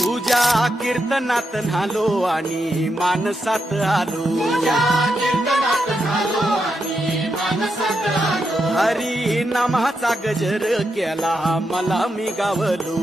तुझ्या कीर्तनात न्हालो आणि मानसात आलो. हरी नामाचा गजर केला मला मी गावलो.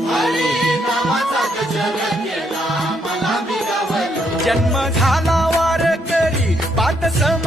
जन्म झाला वार करी पात खरी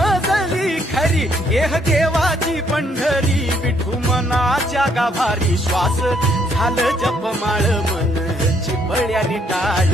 देह देवाची पंढरी विठू मनाच्या गाभारी श्वास झालं जपमाळ मन चिपळ्याने टाळ.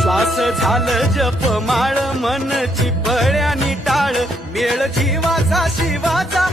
श्वास झालं जप माळ मन चिपळ्यानी टाळ. मेळ जीवाचा शिवाचा